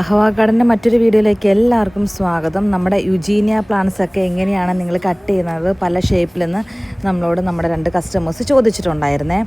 അഹ്വാഗാർഡന്റെ മറ്റൊരു വീഡിയോയിലേക്ക് എല്ലാവർക്കും സ്വാഗതം. നമ്മുടെ യുജീനിയ പ്ലാന്റ്സ് ഒക്കെ എങ്ങനെയാണ് നിങ്ങൾ കട്ട് ചെയ്യുന്നത് പല ഷേപ്പിലെന്ന് നമ്മളോട് നമ്മുടെ രണ്ട് കസ്റ്റമേഴ്സ് ചോദിച്ചിട്ടുണ്ടായിരുന്നേ.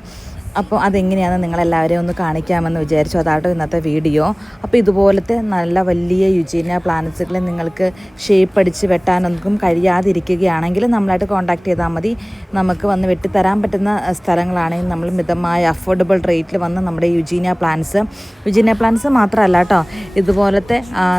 അപ്പോൾ അതെങ്ങനെയാണ് നിങ്ങളെല്ലാവരെയും ഒന്ന് കാണിക്കാമെന്ന് വിചാരിച്ചു. അതാട്ടോ ഇന്നത്തെ വീഡിയോ. അപ്പോൾ ഇതുപോലത്തെ നല്ല വലിയ യുജീന പ്ലാനറ്റ്സുകളെ നിങ്ങൾക്ക് ഷേപ്പ് അടിച്ച് വെട്ടാനൊന്നും കഴിയാതിരിക്കുകയാണെങ്കിൽ നമ്മളായിട്ട് കോൺടാക്ട് ചെയ്താൽ മതി. നമുക്ക് വന്ന് വെട്ടിത്തരാൻ പറ്റുന്ന സ്ഥലങ്ങളാണെങ്കിൽ നമ്മൾ മിതമായ അഫോർഡബിൾ റേറ്റിൽ വന്ന് നമ്മുടെ യുജീനിയ പ്ലാൻസ് യുജീനിയ പ്ലാൻസ് മാത്രമല്ല കേട്ടോ ഇതുപോലത്തെ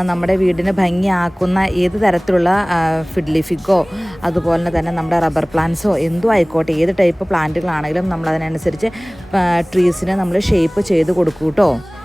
നമ്മുടെ വീടിന് ഭംഗിയാക്കുന്ന ഏത് തരത്തിലുള്ള ഫിഡ്ലിഫിക്കോ അതുപോലെ തന്നെ നമ്മുടെ റബ്ബർ പ്ലാന്റ്സോ എന്തോ ആയിക്കോട്ടെ ഏത് ടൈപ്പ് പ്ലാന്റുകളാണെങ്കിലും നമ്മൾ അതിനനുസരിച്ച് ട്രീസിന് നമ്മൾ ഷേപ്പ് ചെയ്ത് കൊടുക്കൂട്ടോ കേട്ടോ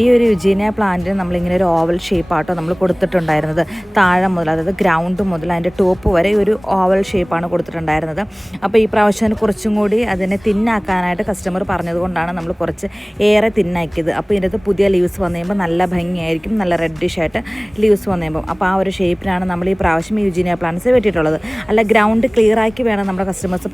ഈ ഒരു യുജീനിയ പ്ലാന്റിന് നമ്മളിങ്ങനെ ഒരു ഓവൽ ഷേപ്പാട്ടോ നമ്മൾ കൊടുത്തിട്ടുണ്ടായിരുന്നത്. താഴെ മുതൽ അതായത് ഗ്രൗണ്ട് മുതൽ അതിന്റെ ടോപ്പ് വരെ ഒരു ഓവൽ ഷേപ്പാണ് കൊടുത്തിട്ടുണ്ടായിരുന്നത്. അപ്പോൾ ഈ പ്രാവശ്യം കുറച്ചും കൂടി അതിനെ തിന്നാക്കാനായിട്ട് കസ്റ്റമർ പറഞ്ഞതുകൊണ്ടാണ് നമ്മൾ കുറച്ച് ഏറെ തിന്നാക്കിയത്. അപ്പോൾ ഇതിനകത്ത് പുതിയ ലീവ്സ് വന്നു കഴിയുമ്പോൾ നല്ല ഭംഗിയായിരിക്കും നല്ല റെഡിഷ് ആയിട്ട് ലീവ്സ് വന്നു കഴിയുമ്പോൾ അപ്പോൾ ആ ഒരു ഷേപ്പിലാണ് നമ്മൾ ഈ പ്രാവശ്യം യുജീനിയ പ്ലാന്റ്സ് വെട്ടിയിട്ടുള്ളത്. അല്ല ഗ്രൗണ്ട് ക്ലിയർ ആക്കി വേണം നമ്മുടെ കസ്റ്റമേഴ്സ്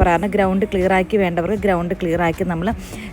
പറയാറുണ്ട് ഗ്രൗണ്ട് ക്ലിയർ ആക്കി വേണ്ടവർക്ക് ഗ്രൗണ്ട് ക്ലിയർ ആക്കി നമ്മൾ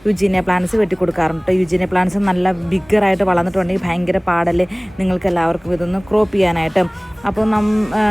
യുജീനിയ പ്ലാന്റ്സ് വെട്ടി കൊടുക്കാറുണ്ട് യുജീനിയ പ്ലാന്റ്സ് നല്ല ബിഗ്ഗറായിട്ട് വളർന്നിട്ടുണ്ടെങ്കിൽ ഭയങ്കര പാടല്ലേ നിങ്ങൾക്ക് എല്ലാവർക്കും ഇതൊന്ന് ക്രോപ്പ് ചെയ്യാനായിട്ട്. അപ്പോൾ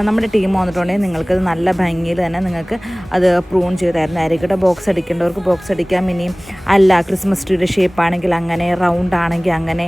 നമ്മുടെ ടീം വന്നിട്ടുണ്ടെങ്കിൽ നിങ്ങൾക്ക് നല്ല ഭംഗിയിൽ തന്നെ നിങ്ങൾക്ക് അത് പ്രൂൺ ചെയ്ത് തരുന്നതായിരിക്കട്ടെ ബോക്സ് അടിക്കേണ്ടവർക്ക് ബോക്സ് അടിക്കാം. ഇനിയും അല്ല ക്രിസ്മസ് ട്രീയുടെ ഷേപ്പ് ആണെങ്കിൽ അങ്ങനെ റൗണ്ട് ആണെങ്കിൽ അങ്ങനെ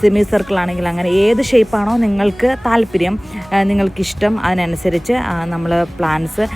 സെമി സർക്കിൾ ആണെങ്കിൽ അങ്ങനെ ഏത് ഷേപ്പാണോ നിങ്ങൾക്ക് താല്പര്യം നിങ്ങൾക്കിഷ്ടം അതിനനുസരിച്ച് നമ്മൾ പ്ലാൻസ്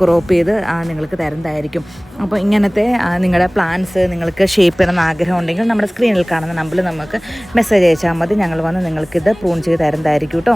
ക്രോപ്പ് ചെയ്ത് നിങ്ങൾക്ക് തരുന്നതായിരിക്കും അപ്പോൾ ഇങ്ങനത്തെ നിങ്ങളുടെ പ്ലാൻസ് നിങ്ങൾക്ക് ഷേപ്പ് ചെയ്യണമെന്ന് ആഗ്രഹം ഉണ്ടെങ്കിൽ നമ്മുടെ സ്ക്രീനിൽ കാണുന്ന നമ്പറിൽ നമുക്ക് മെസ്സേജ് അയച്ചാൽ മതി. ഞങ്ങൾ വന്ന് നിങ്ങൾക്കിത് പ്രൂൺ ചെയ്ത് തരുന്നതായിരിക്കും കേട്ടോ.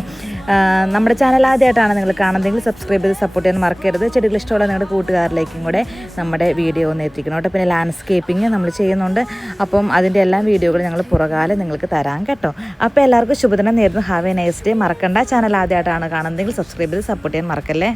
നമ്മുടെ ചാനൽ ആദ്യമായിട്ടാണ് നിങ്ങൾ കാണുന്നതെങ്കിൽ സബ്സ്ക്രൈബ് ചെയ്ത് സപ്പോർട്ട് ചെയ്യാൻ മറക്കരുത്. ചെടികൾ ഇഷ്ടമുള്ള നിങ്ങളുടെ കൂട്ടുകാരിലേക്കും കൂടെ നമ്മുടെ വീഡിയോ ഒന്ന് എത്തിക്കണം കേട്ടോ. പിന്നെ ലാൻഡ്സ്കേപ്പിംഗ് നമ്മൾ ചെയ്യുന്നുണ്ട്. അപ്പം അതിന്റെ എല്ലാം വീഡിയോകൾ ഞങ്ങൾ പുറകാലെ നിങ്ങൾക്ക് തരാം കേട്ടോ. അപ്പോൾ എല്ലാവർക്കും ശുഭദിനം നേരുന്നു. ഹാവ് എ നൈസ് ഡേ മറക്കണ്ട. ചാനൽ ആദ്യമായിട്ടാണ് കാണുന്നതെങ്കിൽ സബ്സ്ക്രൈബ് ചെയ്ത് സപ്പോർട്ട് ചെയ്യാൻ മറക്കല്ലേ?